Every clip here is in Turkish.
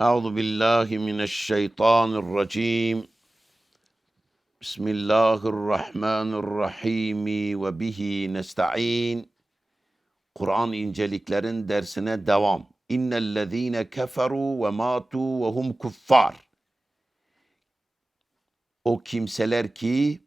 أعوذ بالله من الشيطان الرجيم بسم الله الرحمن الرحيم وبه نستعين Kur'an inceliklerin dersine devam. İnnellezîne keferu ve matu ve hum kuffar. O kimseler ki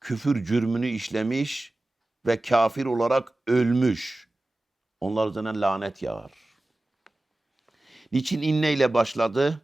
küfür cürmünü işlemiş ve kafir olarak ölmüş. Onlar üzerine lanet yağar. Niçin inne ile başladı?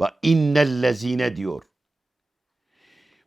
Ve innellezine diyor.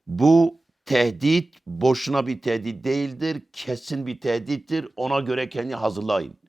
Bu tehdit boşuna bir tehdit değildir. Kesin bir tehdittir. Ona göre kendi hazırlayın.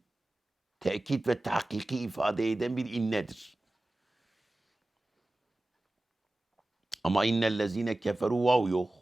Tekit ve tahkiki ifade eden bir innedir. Ama innellezine keferu vav yok.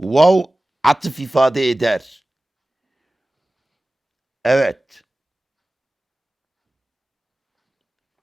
Vav atıf ifade eder. Evet.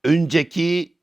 Önceki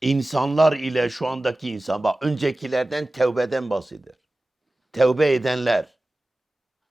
insanlar ile şu andaki insan bak öncekilerden tevbeden bahseder. Tevbe edenler.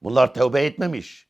Bunlar tevbe etmemiş.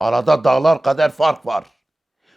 Arada dağlar kadar fark var.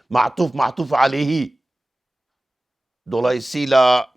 Ma'tuf ma'tuf aleyhi. Dolayısıyla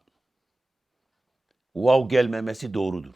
vav gelmemesi doğrudur.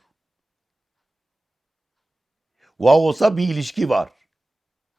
Vav olsa bir ilişki var.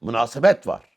Münasebet var.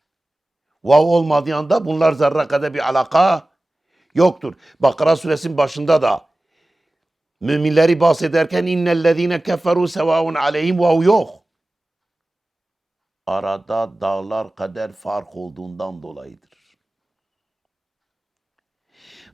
Vav olmadığı anda bunlar zerre kadar bir alaka yoktur. Bakara suresinin başında da müminleri bahsederken innellezine keferu sevaun aleyhim vav yok. Arada dağlar kadar fark olduğundan dolayıdır.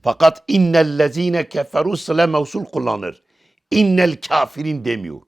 Fakat innellezine keferu sıle mevsul kullanır. İnnel kafirin demiyor.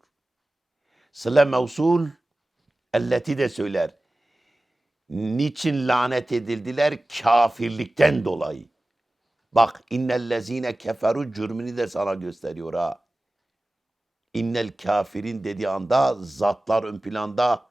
Sıle mevsul elleti de söyler. Niçin lanet edildiler? Kafirlikten dolayı. Bak innellezine keferu cürmünü de sana gösteriyor ha. İnnel kafirin dediği anda zatlar ön planda.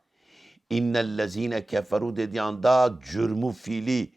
İnnellezine keferu dediği anda cürmü fiili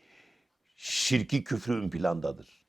şirki küfrü ön plandadır.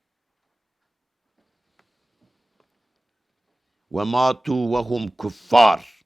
Ve matu ve hum kuffar.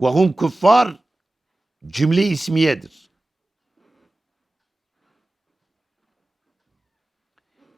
Ve hum kuffar cümle ismiyedir.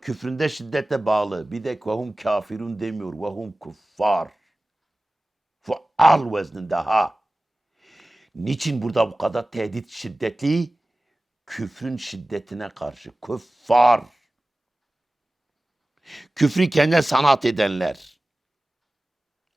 Küfründe şiddete bağlı. Bir de vehum kafirun demiyor. Vehum kuffar. Fual vezninde ha. Niçin burada bu kadar tehdit şiddetli? Küfrün şiddetine karşı. Kuffar. Küfrü kendine sanat edenler.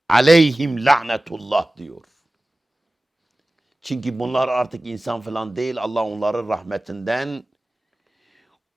Aleyhim lanetullah diyor. Çünkü bunlar artık insan falan değil. Allah onları rahmetinden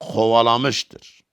kovalamıştır.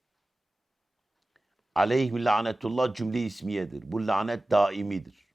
Aleyhü lanetullah cümle ismiyedir. Bu lanet daimidir.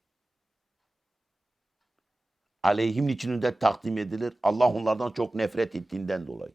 Aleyhim içinde takdim edilir. Allah onlardan çok nefret ettiğinden dolayı.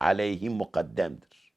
Aleyhim mukaddemdir.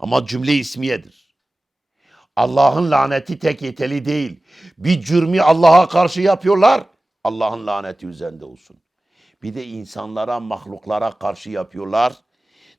Ama cümle ismiyedir. Allah'ın laneti tek yeteli değil. Bir cürmü Allah'a karşı yapıyorlar. Allah'ın laneti üzerinde olsun. Bir de insanlara, mahluklara karşı yapıyorlar.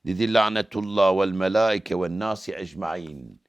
Dedi lanetullah vel melaike ve nasi ecmain.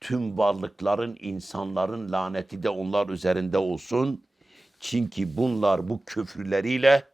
Tüm varlıkların, insanların laneti de onlar üzerinde olsun. Çünkü bunlar bu küfürleriyle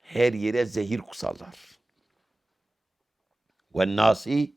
her yere zehir kusarlar. Ve nasi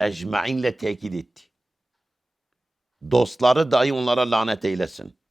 ecmainle tekit etti. Dostları dahi onlara lanet eylesin.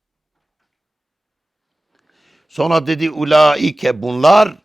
Sonra dedi ulaike bunlar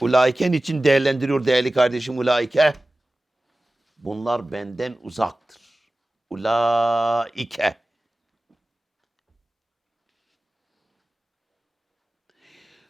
ulaiken için değerlendiriyor değerli kardeşim ulaike. Bunlar benden uzaktır. Ulaike.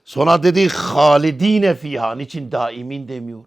Sonra dedi halidine fiha. Niçin daimin demiyor?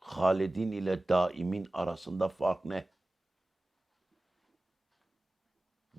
Halidin ile daimin arasında fark ne?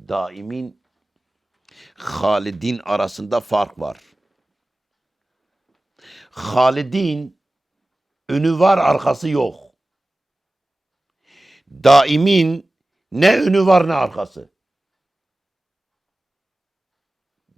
Daimin Halid'in arasında fark var. Halid'in önü var arkası yok. Daimin ne önü var ne arkası.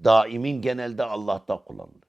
Daimin genelde Allah'ta kullanılır.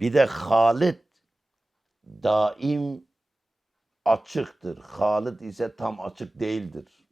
Bir de Halid daim açıktır. Halid ise tam açık değildir.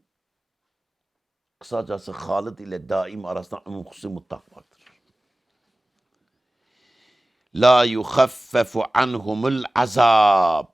Kısacası Halid ile daim arasında umukusu mutlak vardır. La yuhaffefu anhumul azab.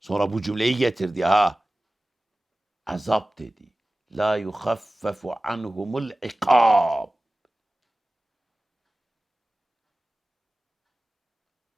Sonra bu cümleyi getirdi ha. Azap dedi. La yuhaffefu anhumul ikab.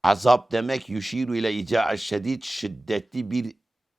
Azap demek yuşiru ile ica'a şedid şiddetli bir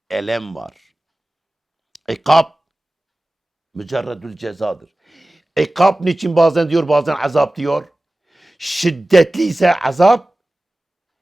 elem var. İkab mücerredül cezadır. İkab niçin bazen diyor bazen azap diyor. Şiddetli ise azap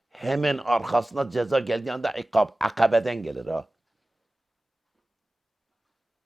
hemen arkasına ceza geldiği anda ikab akabeden gelir ha.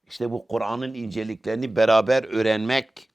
İşte bu Kur'an'ın inceliklerini beraber öğrenmek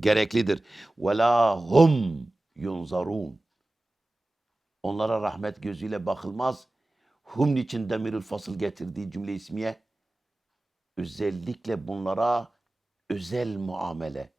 gereklidir. وَلَا hum yunzarun. Onlara rahmet gözüyle bakılmaz. Hum için demirül fasıl getirdiği cümle ismiye özellikle bunlara özel muamele.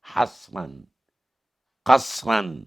Hasran, kasran.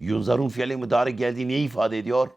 Yunzarun fiili müdari geldiği ne ifade ediyor?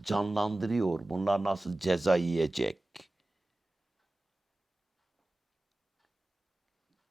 Canlandırıyor. Bunlar nasıl ceza yiyecek?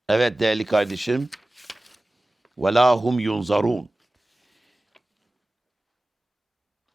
Evet değerli kardeşim. Ve lahum yunzarun.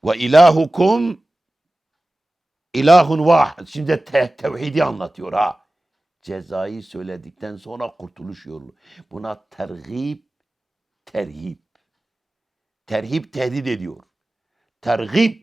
Ve ilahukum ilahun vahid. Şimdi te tevhidi anlatıyor ha. Cezayı söyledikten sonra kurtuluş yolu. Buna tergib, terhip. Terhip tehdit ediyor. Tergib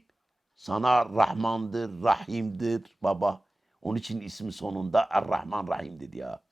sana Rahmandır, Rahim'dir baba. Onun için ismi sonunda Er-Rahman Rahim dedi ya.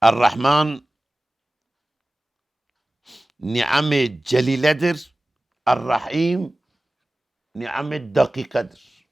Er-Rahman ni'am-ı celiledir. Er-Rahim ni'am-ı dakikadır.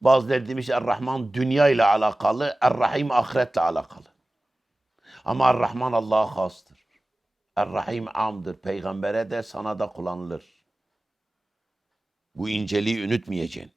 Bazıları demiş Er-Rahman dünya ile alakalı, Er-Rahim ahiretle alakalı. Ama Er-Rahman Allah'a hastır. Er-Rahim amdır. Peygambere de sana da kullanılır. Bu inceliği unutmayacaksın.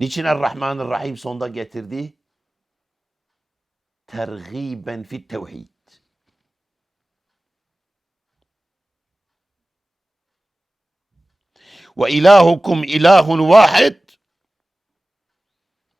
Niçin Er-Rahman Er-Rahim sonda getirdi? tergiben fi tevhid. Ve ilahukum ilahun vahid.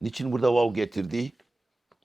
Niçin burada vav getirdi?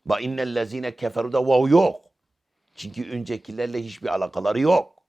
Ve innellezine keferu da vav yok. Çünkü öncekilerle hiçbir alakaları yok.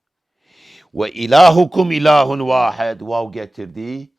Ve ilahukum ilahun vahid vav getirdi.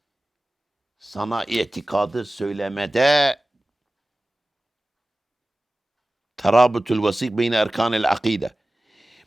Sana itikadı söylemede terabutul vasik beyne erkanil akide.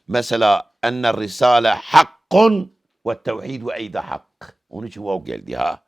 Mesela enne risale hakkun ve tevhid ve eyde hak. Onun için vav geldi ha.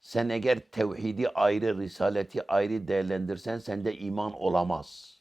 Sen eğer tevhidi ayrı, risaleti ayrı değerlendirsen sende iman olamaz.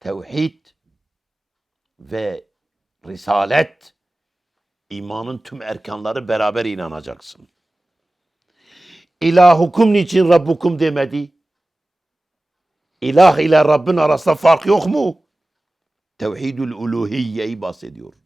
Tevhid ve risalet imanın tüm erkanları beraber inanacaksın. İlahukum niçin Rabbukum demedi? İlah ile Rabbin arasında fark yok mu? Tevhidül uluhiyyeyi bahsediyor.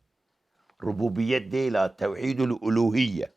Rububiyet değil ha, tevhidül uluhiyye.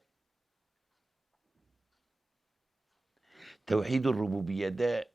Tevhidül rububiyede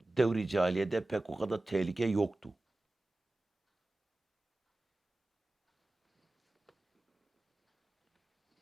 devri cahiliyede pek o kadar tehlike yoktu.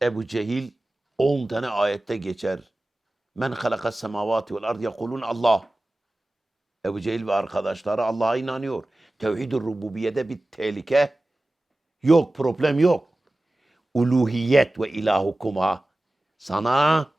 Ebu Cehil 10 tane ayette geçer. Men halakas semavati vel ard yekulun Allah. Ebu Cehil ve arkadaşları Allah'a inanıyor. Tevhid-i rububiyede bir tehlike yok, problem yok. Uluhiyet ve ilahukuma sana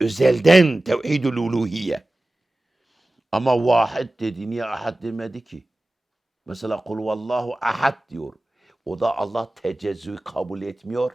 özelden tevhid-ül uluhiye. Ama vahid dedi, niye ahad demedi ki? Mesela kul vallahu ahad diyor. O da Allah tecezzüyü kabul etmiyor.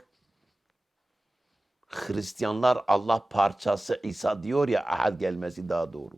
Hristiyanlar Allah parçası İsa diyor ya ahad gelmesi daha doğru.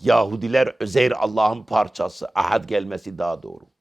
Yahudiler Özeyr Allah'ın parçası, ahad gelmesi daha doğru.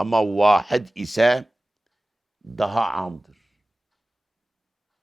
Ama vahid ise daha amdır.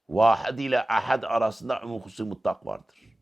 Vahid ile ahad arasında umuhusu mutlak vardır.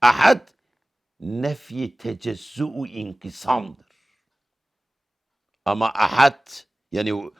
Ahad nefyi tecessü'ü inkisamdır. Ama ahad yani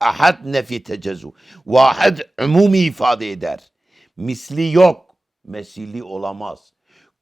ahad nefi tecezzu. Vahid umumi ifade eder. Misli yok mesili olamaz.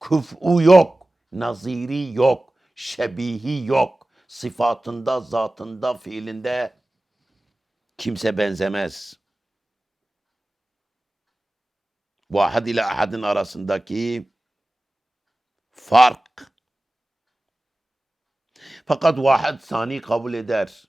Küf'u yok, naziri yok, şebihi yok. Sıfatında, zatında, fiilinde kimse benzemez. Bu ahad ile ahadın arasındaki fark. Fakat vahid sani kabul eder.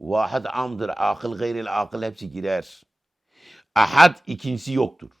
Vahid amdır, akıl gayril akıl hepsi girer. Ahad ikincisi yoktur.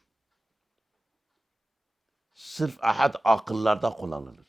Sırf ahad akıllarda kullanılır.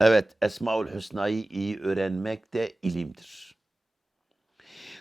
Evet, Esmaül Hüsna'yı iyi öğrenmek de ilimdir.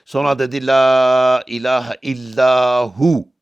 Sonra dedi la ilahe illahu.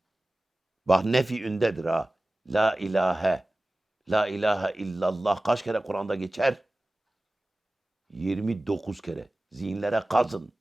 Bak nefi ündedir ha. La ilahe. La ilahe illallah kaç kere Kur'an'da geçer? 29 kere. Zihinlere kazın.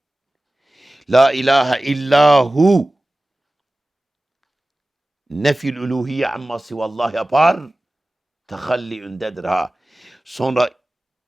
La ilahe illahu. Nefil uluhiye amma sivallah yapar. Tehalli ündedir ha. Sonra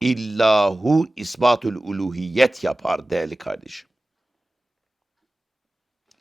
illahu isbatul uluhiyet yapar değerli kardeşim.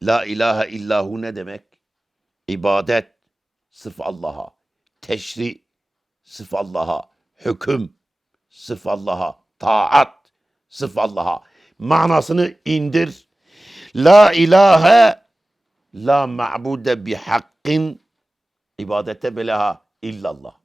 La ilahe illahu ne demek? İbadet sırf Allah'a. Teşri sırf Allah'a. Hüküm sırf Allah'a. Taat sırf Allah'a. Manasını indir. La ilahe la ma'bude bi hakkin ibadete belaha illallah.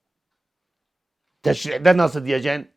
Teşri'de nasıl diyeceksin?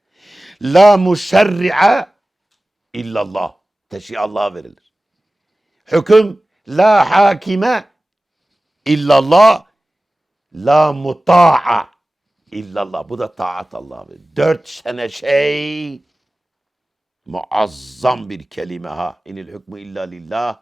La muşerri'a illallah. Teşri Allah'a verilir. Hüküm la hakime illallah la muta'a illallah. Bu da taat Allah'a verilir. Dört sene şey muazzam bir kelime ha. İnil hükmü illa lillah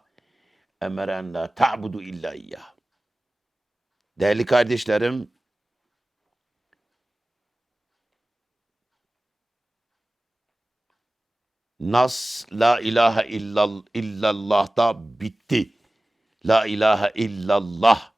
emeren la ta'budu illa iyyah. Değerli kardeşlerim, Nas la ilahe illal, illallah'ta bitti. La ilahe illallah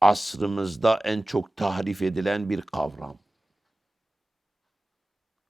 asrımızda en çok tahrif edilen bir kavram.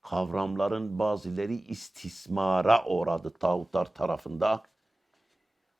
Kavramların bazıları istismara uğradı tağutlar tarafında.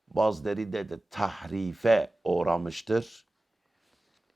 Bazıları de, de tahrife uğramıştır.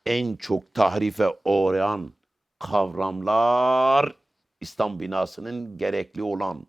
En çok tahrife uğrayan kavramlar İslam binasının gerekli olan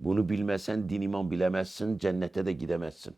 bunu bilmesen din iman bilemezsin, cennete de gidemezsin.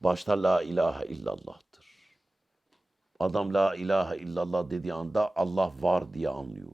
Başta la ilahe illallah'tır. Adam la ilahe illallah dediği anda Allah var diye anlıyor.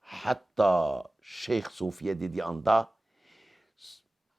Hatta Şeyh Sufiye dediği anda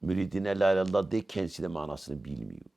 müridine la ilahe illallah de kendisi de manasını bilmiyor.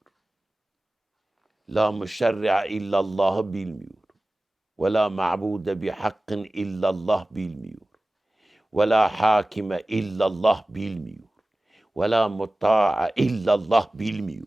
La müşerri'a illallah'ı bilmiyor. Ve la ma'bude bi hakkın illallah bilmiyor ve la hakime illallah bilmiyor. Ve la muta'a illallah bilmiyor.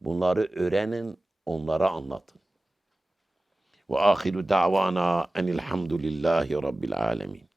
Bunları öğrenin, onlara anlatın. Ve ahiru da'vana enilhamdülillahi rabbil alemin.